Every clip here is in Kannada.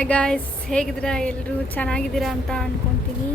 ಹಾಯ್ ಗಾಯ್ಸ್ ಹೇಗಿದ್ದೀರಾ? ಎಲ್ಲರೂ ಚೆನ್ನಾಗಿದ್ದೀರಾ ಅಂತ ಅಂದ್ಕೊತೀನಿ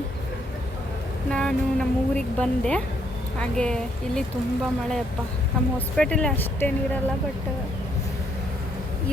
ನಾನು ನಮ್ಮ ಊರಿಗೆ ಬಂದೆ. ಹಾಗೆ ಇಲ್ಲಿ ತುಂಬ ಮಳೆ ಅಪ್ಪ. ನಮ್ಮ ಹೊಸಪೇಟೆಲಿ ಅಷ್ಟೇನಿರಲ್ಲ ಬಟ್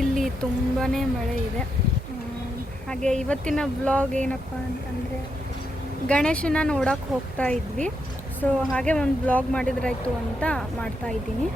ಇಲ್ಲಿ ತುಂಬಾ ಮಳೆ ಇದೆ. ಹಾಗೆ ಇವತ್ತಿನ ಬ್ಲಾಗ್ ಏನಪ್ಪ ಅಂತಂದರೆ, ಗಣೇಶನ ನೋಡೋಕೆ ಹೋಗ್ತಾ ಇದ್ವಿ. ಸೊ ಹಾಗೆ ಒಂದು ಬ್ಲಾಗ್ ಮಾಡಿದ್ರಾಯ್ತು ಅಂತ ಮಾಡ್ತಾ ಇದ್ದೀನಿ.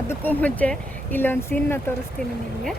ಅದಕ್ಕೂ ಮುಂಚೆ ಇಲ್ಲೊಂದು ಸೀನ್ನ ತೋರಿಸ್ತೀನಿ ನಿಮಗೆ.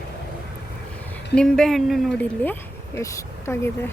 ನಿಂಬೆಹಣ್ಣು ನೋಡಿ ಇಲ್ಲಿ. ಎಷ್ಟಾಗಿದೆ.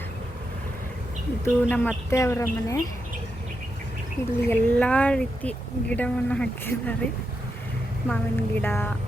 ಇದು ನಮ್ಮ ಅತ್ತೆ ಅವರ ಮನೆ. ಇಲ್ಲಿ ಎಲ್ಲ ರೀತಿ ಗಿಡವನ್ನು ಹಾಕಿದ್ದಾರೆ. ಮಾವಿನ ಗಿಡ,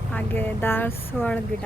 ಹಾಗೆ ದಾಸವಾಳ ಗಿಡ.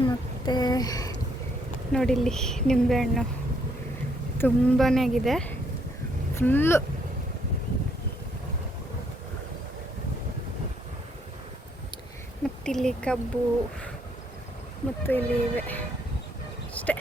ಮತ್ತು ನೋಡಿಲ್ಲಿ ನಿಂಬೆಹಣ್ಣು ತುಂಬಾ ಆಗಿದೆ. ಫುಲ್ಲು ಮತ್ತಿಲ್ಲಿ ಕಬ್ಬು. ಮತ್ತು ಇಲ್ಲಿ ಇವೆ. ಅಷ್ಟೇ.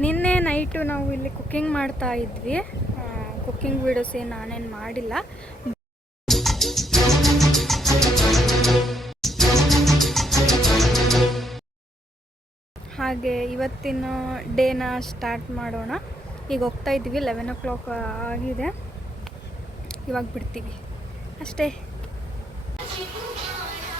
ನಿನ್ನೆ ನೈಟು ನಾವು ಇಲ್ಲಿ ಕುಕ್ಕಿಂಗ್ ಮಾಡ್ತಾ ಇದ್ವಿ. ಕುಕ್ಕಿಂಗ್ ವೀಡಿಯೋಸ್ ಏನು ನಾನೇನು ಮಾಡಿಲ್ಲ. ಹಾಗೆ ಇವತ್ತಿನ ಡೇನ ಸ್ಟಾರ್ಟ್ ಮಾಡೋಣ. ಈಗ ಹೋಗ್ತಾ ಇದ್ವಿ. ಲೆವೆನ್ ಓ ಕ್ಲಾಕ್ ಆಗಿದೆ. ಇವಾಗ ಬಿಡ್ತೀವಿ. ಅಷ್ಟೇ.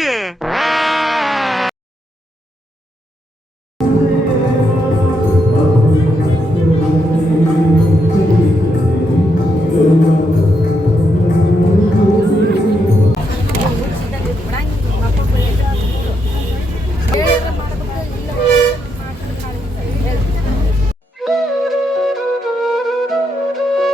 yeah.